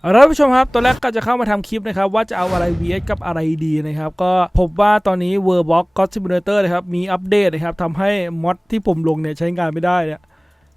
เอาละผู้ชมครับตอนแรกก็จะเข้ามาทำคลิปนะครับว่าจะเอาอะไร vs กับอะไรดีนะครับก็พบว่าตอนนี้ w o r b o x God Simulator นะครับมีอัปเดตนะครับทำให้มอดที่ผมลงเนี่ยใช้งานไม่ได้เนี่ย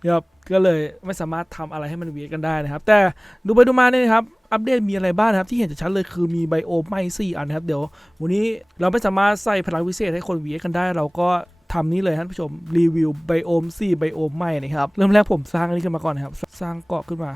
นะครับก็เลยไม่สามารถทำอะไรให้มัน vs กันได้นะครับ แต่ดูไปดูมาเนี่ยนะครับอัปเดตมีอะไรบ้างครับที่เห็นจะชัดเลยคือมีไบโอมไม่สี่อันนะครับเดี๋ยว วันนี้เราไม่สามารถใส่พลังวิเศษให้คน vs กันได้ เราก็ทำนี้เลยท่านผู้ชมรีวิวไบโอม4ไบโอมใหม่นะครับเริ่มแรกผมสร้างอันนี้ขึ้นมาก่อนนะครับสร้างเกาะขึ้นมา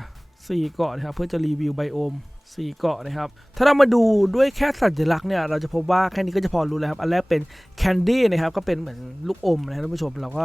4 เกาะนะครับเพื่อจะรีวิวไบโอม 4 เกาะนะครับ ถ้าเรามาดูด้วยแค่สัญลักษณ์เนี่ยเราจะพบว่าแค่นี้ก็จะพอรู้แล้วครับ อันแรกเป็นแคนดี้นะครับก็เป็นเหมือนลูกอมนะครับท่านผู้ชมเราก็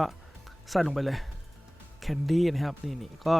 ใส่ลงไปเลยแคนดี้นะครับนี่นี่ก็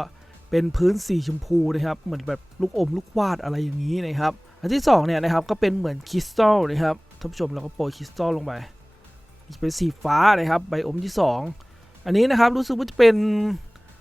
เป็นพื้นสีชมพูนะครับเหมือนแบบลูกอมลูกวาดอะไรอย่างนี้นะครับอันที่สองเนี่ยนะครับก็เป็นเหมือนคริสตัลนะครับท่านผู้ชมเราก็โปรยคริสตัลลงไปเป็นสีฟ้านะครับไบอมที่สองอันนี้นะครับรู้สึกว่าจะเป็น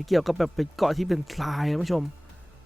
เกี่ยวกับแบบเป็นเกาะที่เป็นทรายนะท่านผู้ชม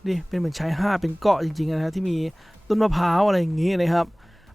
นี่เป็นเหมือนชายหาดเป็นเกาะจริงๆนะครับที่มีต้นมะพร้าวอะไรอย่างนี้นะครับ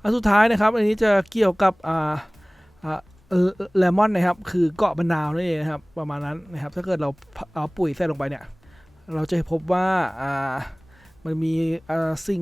อันสุดท้ายนะครับ อันนี้จะเกี่ยวกับอ่าอ่าเลมอนนะครับ คือเกาะมะนาวนั่นเองนะครับ ประมาณนั้นนะครับ ถ้าเกิดเราเอาปุ๋ยใส่ลงไปเนี่ย เราจะพบว่าอ่ามันมีอ่าสิ่ง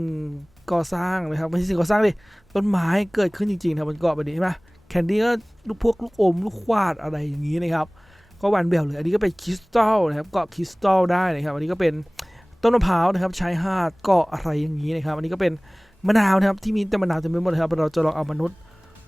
ก่อสร้างนะครับไม่ใช่สิ่งก่อสร้างดิต้นไม้เกิดขึ้นจริงๆนะบนเกาะแบบนี้ใช่ไหมแคนดี้ก็ลูกพวกลูกอมลูกควาดอะไรอย่างนี้นะครับ ก็วานแหววเลย อันนี้ก็เป็นคริสตัลนะครับเกาะคริสตัลได้นะครับ อันนี้ก็เป็น ต้นมะพร้าวนะครับชายหาดเกาะอะไรอย่างนี้นะครับ อันนี้ก็เป็นมะนาวนะครับที่มีแต่มะนาวเต็มไปหมดครับ เราจะลองเอามนุษย์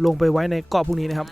ลงไปไว้ในเกาะพวกนี้นะครับ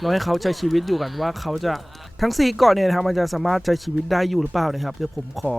เราให้เขาใช้ชีวิตอยู่กันว่าเขาจะทั้ง4เกาะเนี่ยนะครับมันจะสามารถใช้ชีวิตได้อยู่หรือเปล่านะครับเดี๋ยวผมขอ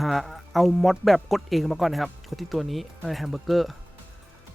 หาเอามอดแบบกดเองมาก่อนนะครับกดที่ตัวนี้แฮมเบอร์เกอร์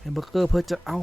แฮมเบอร์เกอร์เพื่อจะเอา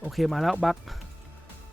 โอเคมาแล้วบัค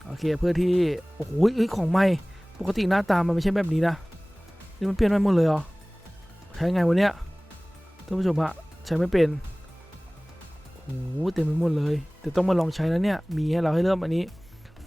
โอเคเพื่อที่โอ้โหเอ้ยของใหม่ปกติหน้าตามันไม่ใช่แบบนี้นะนี่มันเปลี่ยนไปหมดเลยเหรอ ช้ไงวันเนี้ยท่านผู้ชมฮะใช้ไม่เป็นโอ้โหเต็มไปหมดเลย แต่ต้องมาลองใช้แล้วเนี่ย มีให้เราให้เริ่มอันนี้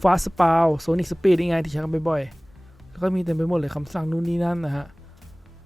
Fast s p a w Sonic Speed นี่ไงที่ใช้กันบ่อยๆแล้วก็มีเต็มไปหมดเลยคำสั่งนู่นนี่นั่นนะฮะ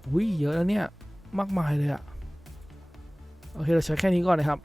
อุ้ยเยอะแล้วเนี่ย มากมายเลยอะโอเคเราใช้แค่นี้ก่อนนะครับ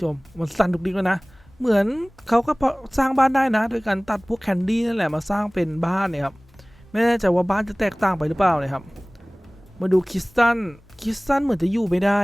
จมมันสั่นดุกดิกแล้วนะ เหมือนเขาก็พอสร้างบ้านได้นะ โดยการตัดพวกแคนดี้นั่นแหละมาสร้างเป็นบ้านเนี่ยครับ ไม่แน่ใจว่าบ้านจะแตกต่างไปหรือเปล่านะครับ มาดูคิสตันคิสตันเหมือนจะอยู่ไม่ได้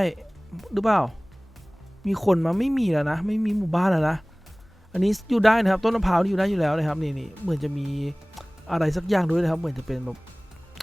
หรือเปล่า มีคนมาไม่มีแล้วนะ ไม่มีหมู่บ้านแล้วนะ อันนี้อยู่ได้นะครับ ต้นมะพร้าวนี่อยู่ได้อยู่แล้วนะครับนี่นี่เหมือนจะมีอะไรสักอย่างด้วยนะครับ เหมือนจะเป็นแบบ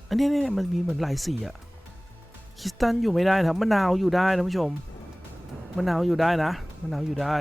อันนี้เนี่ยมันมีเหมือนหลายสีอะคิสตันอยู่ไม่ได้นะครับมะนาวอยู่ได้นะผู้ชมมะนาวอยู่ได้นะมะนาวอยู่ได้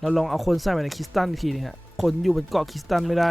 เราลองเอาคนใส่ไปในคิสตันอีกทีนึงฮะคนอยู่บนเกาะคิสตันไม่ได้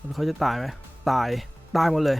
มันเขาจะตายไหมตายตายหมดเลย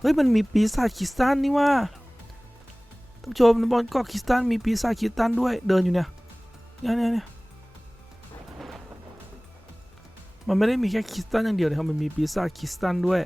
เฮ้ย มันมีปีศาจคริสตันนี่ว่าท่านผู้ชมในบอลเกาะคริสตันมีปีศาจคริสตันด้วยเดินอยู่เนี่ยเนี่ยเนี่ยเนี่ยมันไม่ได้มีแค่คริสตันอย่างเดียวนะครับมันมีปีศาจคริสตันด้วย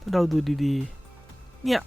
ถ้าเราดูดีๆ เนี่ย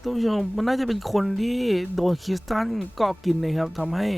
ท่านผู้ชมมันน่าจะเป็นคนที่โดนคริสตันเกาะกินนะครับทำให้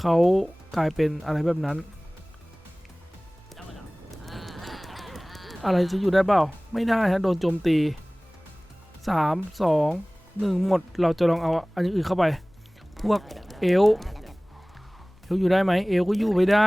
เขากลายเป็นอะไรแบบนั้น อะไรจะอยู่ได้เปล่า ไม่ได้ฮะโดนโจมตีสามสองหนึ่งหมด เราจะลองเอาอันอื่นเข้าไป พวกเอลเอลอยู่ได้ไหมเอลก็อยู่ไม่ได้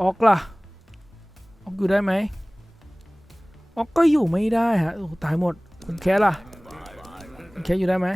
ออกล่ะ ออกอยู่ได้ไหมออกก็อยู่ไม่ได้ฮะตายหมด คุณแคล่ะคุณแคอยู่ได้ไหม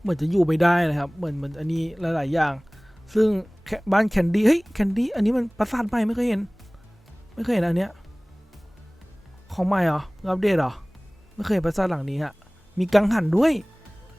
เหมือนจะอยู่ไม่ได้นะครับ เหมือนเหมือนอันนี้หลาย ๆ อย่าง ซึ่งบ้านแคนดี้ เฮ้ย แคนดี้ อันนี้มันประสาทใหม่ไม่เคยเห็น ไม่เคยเห็นอันเนี้ย ของใหม่เหรออัปเดตเหรอ ไม่เคยเห็นประสาทหลังนี้ฮะ มีกังหันด้วย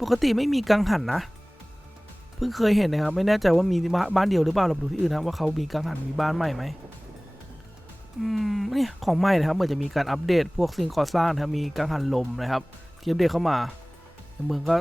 ปกติไม่มีกังหันนะ เพิ่งเคยเห็นนะครับ ไม่แน่ใจว่ามีบ้านเดียวหรือเปล่าเราไปดูที่อื่นนะว่าเขามีกังหันมีบ้านใหม่ไหมอืมเนี่ยของใหม่นะครับ เหมือนจะมีการอัปเดตพวกสิ่งก่อสร้างนะครับ มีกังหันลมนะครับที่อัปเดตเข้ามาในเมืองก็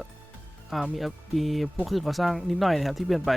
มีมีพวกสิ่งก่อสร้างนิดหน่อยนะครับที่เปลี่ยนไป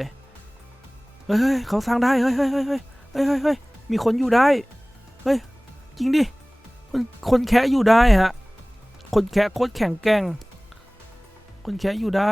เฮ้ยเขาสร้างได้ เฮ้ยเฮ้ยเฮ้ยเฮ้ยเฮ้ยมีคนอยู่ได้ เฮ้ย จริงดิ คนคนแคะอยู่ได้ฮะ คนแคะโคตรแข็งแกร่ง คนแคะอยู่ได้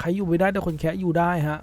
ใครอยู่ไม่ได้แต่คนแคะอยู่ได้ฮะ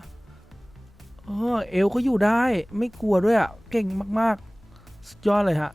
เออเอลก็อยู่ได้ไม่กลัวด้วยอะ เก่งมากๆ สุดยอดเลยฮะ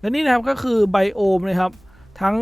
และนี่นะครับก็คือไบโอมนะครับทั้ง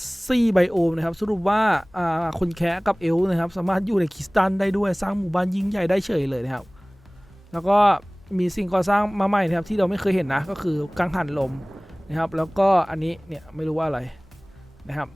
4ไบโอมนะครับสรุปว่าอ่าคนแคะกับเอลนะครับ สามารถอยู่ในคิสตันได้ด้วยสร้างหมู่บ้านยิ่งใหญ่ได้เฉยเลยนะครับ แล้วก็ มีสิ่งก่อสร้างมาใหม่นะครับที่เราไม่เคยเห็นนะก็คือกังหันลมนะครับ แล้วก็อันนี้เนี่ยไม่รู้ว่าอะไรนะครับ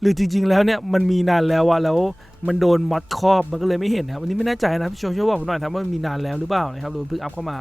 หรือจริง ๆ แล้วเนี่ยมันมีนานแล้วอะแล้วมันโดนมอดครอบมันก็เลยไม่เห็นนะครับอันนี้ไม่แน่ใจนะพี่ชว์ช่วยบอกผมหน่อยครับว่ามันมีนานแล้วหรือเปล่านะครับหรือเพิ่งอัพเข้ามา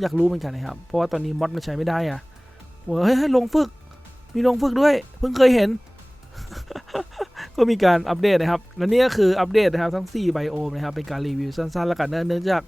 อยากรู้เหมือนกันนะครับ เพราะว่าตอนนี้มอดมันใช้ไม่ได้อะเฮ้ยให้ลงฝึก มีลงฝึกด้วย เพิ่งเคยเห็น ก็มีการอัปเดตนะครับและนี่ก็คืออัปเดตนะครับทั้ง4ไบโอมนะครับเป็นการรีวิวสั้นๆแล้วกันเนื่องจาก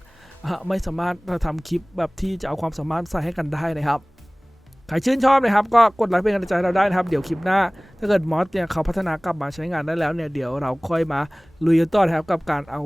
ไม่สามารถทำคลิปแบบที่จะเอาความสามารถใส่ให้กันได้นะครับใครชื่นชอบนะครับก็กดไลค์เป็นกำลังใจเราได้นะครับ เดี๋ยวคลิปหน้า ถ้าเกิดมอสเนี่ยเขาพัฒนากลับมาใช้งานได้แล้วเนี่ยเดี๋ยวเราค่อยมาลุยกันต่อนะครับกับการเอา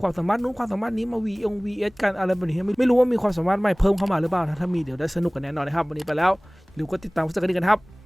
ความสามารถนู้นความสามารถนี้มา V อง VS กันอะไรแบบนี้ไม่ไม่รู้ว่ามีความสามารถใหม่เพิ่มเข้ามาหรือเปล่าถ้ามีเดี๋ยวได้สนุกกันแน่นอนนะครับวันนี้ไปแล้วหรือก็ติดตามกันกันครับ